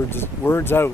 words words out.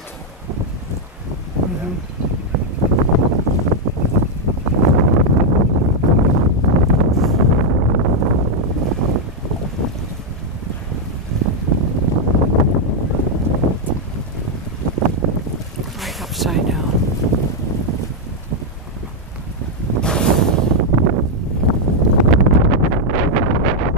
Mm-hmm. Yeah.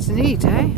That's neat, eh?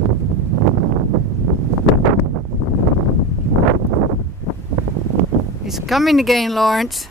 He's coming again, Lawrence.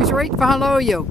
He's right below you.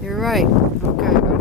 You're right. Okay,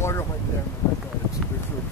Water. It's real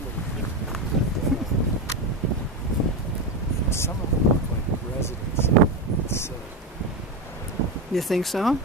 Some of them look like residents. Uh, You think so?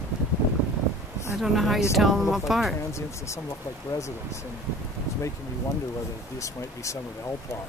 I don't know how you tell them look apart. Like transients and some look like residents, and it's making me wonder whether this might be some of plot.